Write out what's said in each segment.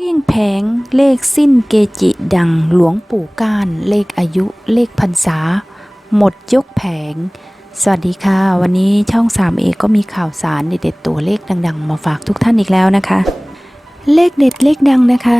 เรียงแผงเลขสิ้นเกจิดังหลวงปู่ก้านเลขอายุเลขพรรษา หมดยกแผง สวัสดีค่ะ วันนี้ช่อง3เอกก็มีข่าวสารเด็ดๆตัวเลขดัง ๆ มาฝากทุกท่านอีกแล้วนะคะ เลขเด็ดเลขดังนะคะ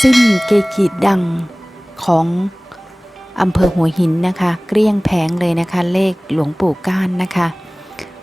สิ้นเกจิดังของอำเภอหัวหินนะคะ เกลี้ยงแผงเลยนะคะ เลขหลวงปู่ก้านนะคะ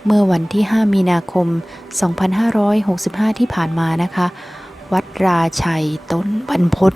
เมื่อวันที่ 5 มีนาคม 2565 ที่ผ่านมานะคะ วัดราชัยต้นบรรพต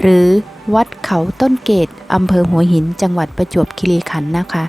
หรือวัดเขาต้นเกตอำเภอหัวหินจังหวัดประจวบคีรีขันธ์นะคะ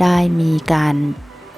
ได้มีการ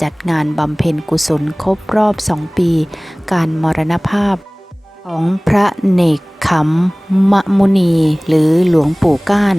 จัดงานบำเพ็ญกุศลครบรอบ 2 ปี การมรณภาพของพระเนกขำมะมุนี หรือหลวงปู่ก้าน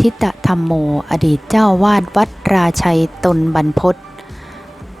ทิตธรรมโม อดีตเจ้าวาดวัดราชัยตนบรรพต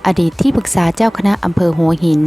อดีตที่ปรึกษาเจ้าคณะอำเภอหัวหิน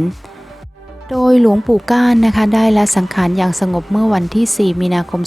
โดยหลวงปู่ก้านนะคะได้ละสังขารอย่างสงบเมื่อวันที่ 4 มีนาคม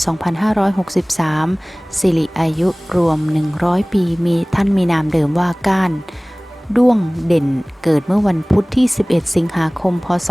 2563 สิริอายุรวม 100 ปีมีท่านมีนามเดิมว่าก้านด้วงเด่นเกิดเมื่อวันพุธที่ 11 สิงหาคม พศ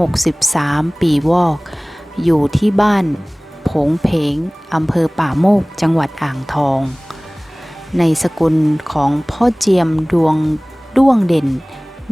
2463 ปีวอก อยู่ที่บ้านผงเพงอำเภอป่าโมก จังหวัดอ่างทอง ในสกุลของพ่อเจียมดวงด้วงเด่น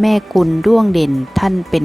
แม่กุลด้วงเด่นท่านเป็น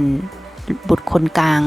บุตรคนกลาง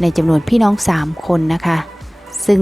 ในจำนวนพี่น้องสามคนนะคะ ซึ่ง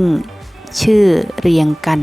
ชื่อเรียงกัน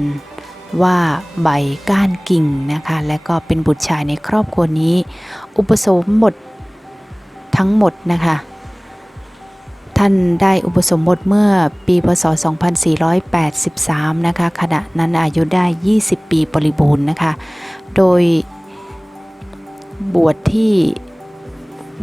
ว่าใบก้านกิ่งนะคะ และก็เป็นบุตรชายในครอบครัวนี้ อุปสมบททั้งหมดนะคะ ท่านได้อุปสมบทเมื่อปีพศ 2483 นะคะขณะนั้นอายุได้ 20 ปีบริบูรณ์นะคะ โดย บวชที่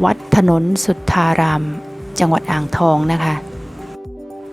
วัดถนนสุทธาราม จังหวัดอ่างทองนะคะ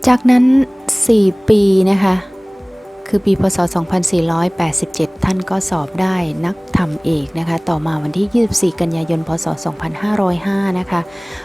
จากนั้น 4 ปีนะคะ คือปีพศ 2487 ท่านก็สอบได้นักธรรมเอกนะคะ ต่อมาวันที่ 24 กันยายน พศ 2505 นะคะ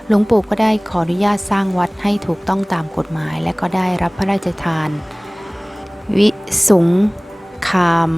หลวงปู่ก็ได้ขออนุญาตสร้างวัดให้ถูกต้องตามกฎหมาย และก็ได้รับพระราชทาน วิสุงคาม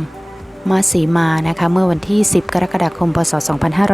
มาสีมานะคะ เมื่อวันที่ 10 กรกฎาคม พศ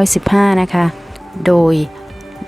2515 นะคะ โดย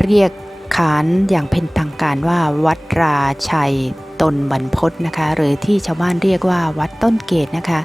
เรียกขานอย่างเป็นทางการว่าวัดราชัยตนบรรพตนะคะ หรือที่ชาวบ้านเรียกว่าวัดต้นเกตนะคะ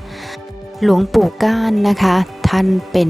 หลวงปู่ก้านนะคะ ท่านเป็น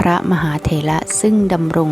พระมหาเถระซึ่งดำรง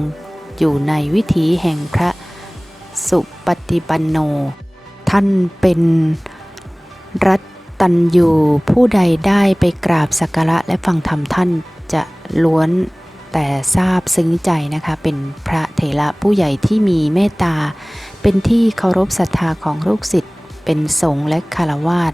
อยู่ในวิถีแห่งพระสุปฏิปันโน ท่านเป็นรัต ตัญยูผู้ใดได้ไปกราบสักการะและฟังธรรมท่านจะล้วนแต่ทราบซึ้งใจนะคะ เป็นพระเถระผู้ใหญ่ที่มีเมตตา เป็นที่เคารพศรัทธาของลูกศิษย์เป็นสงฆ์และคารวาส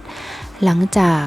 หลังจาก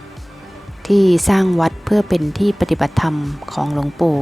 ที่สร้างวัดเพื่อเป็นที่ปฏิบัติธรรมของหลวงปู่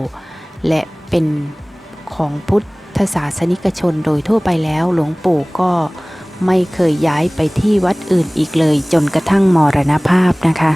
และเป็นของพุทธศาสนิกชนโดยทั่วไปแล้วหลวงปู่ก็ ไม่เคยย้ายไปที่วัดอื่นอีกเลยจนกระทั่งมรณภาพนะคะ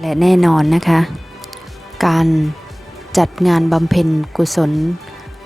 และแน่นอนนะคะ การจัดงานบำเพ็ญกุศล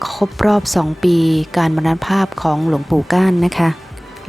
ครบรอบ 2 ปี การมรณภาพของหลวงปู่ก้านนะคะ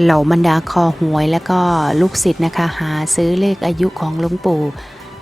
เหล่าบรรดาคอหวยและก็ลูกศิษย์นะคะ หาซื้อเลขอายุของหลวงปู่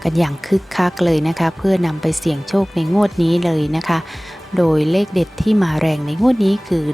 กันอย่างคึกคักเลยนะคะ เพื่อนำไปเสี่ยงโชคในงวดนี้เลยนะคะ โดยเลขเด็ดที่มาแรงในงวดนี้คือ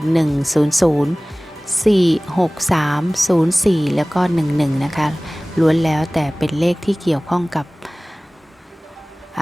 100 46304 แล้วก็ 11 นะคะ ล้วนแล้วแต่เป็นเลขที่เกี่ยวข้องกับ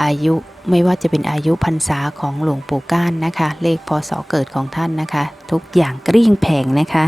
อายุไม่ว่าจะเป็นอายุพรรษาของหลวงปู่ก้านนะคะ เลขพศเกิดของท่านนะคะ ทุกอย่างกลี้งแผงนะคะ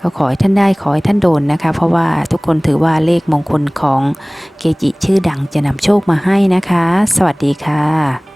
ก็ขอให้ท่านได้ขอให้ท่านโดนนะคะ เพราะว่าทุกคนถือว่าเลขมงคลของเกจิชื่อดังจะนำโชคมาให้นะคะ สวัสดีค่ะ